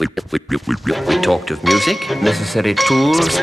We, we, we, we talked of music, necessary tools.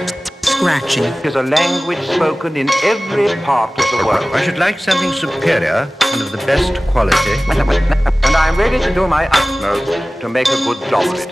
Scratching. is a language spoken in every part of the world. I should like something superior and of the best quality. And I am ready to do my utmost to make a good job of it.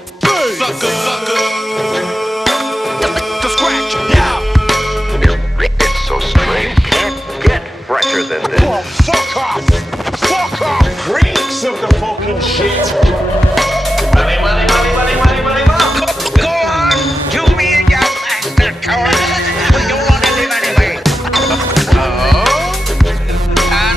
It's so strange. Can't get fresher than this. Oh, fuck off! Fuck off! Freaks of the fucking shit!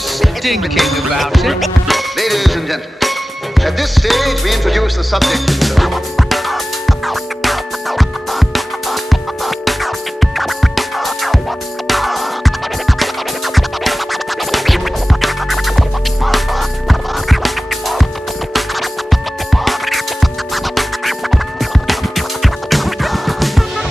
Stinking about it? Ladies and gentlemen, at this stage we introduce the subject.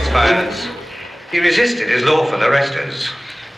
Violence. He resisted his lawful arresters.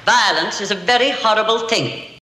Violence is a very horrible thing.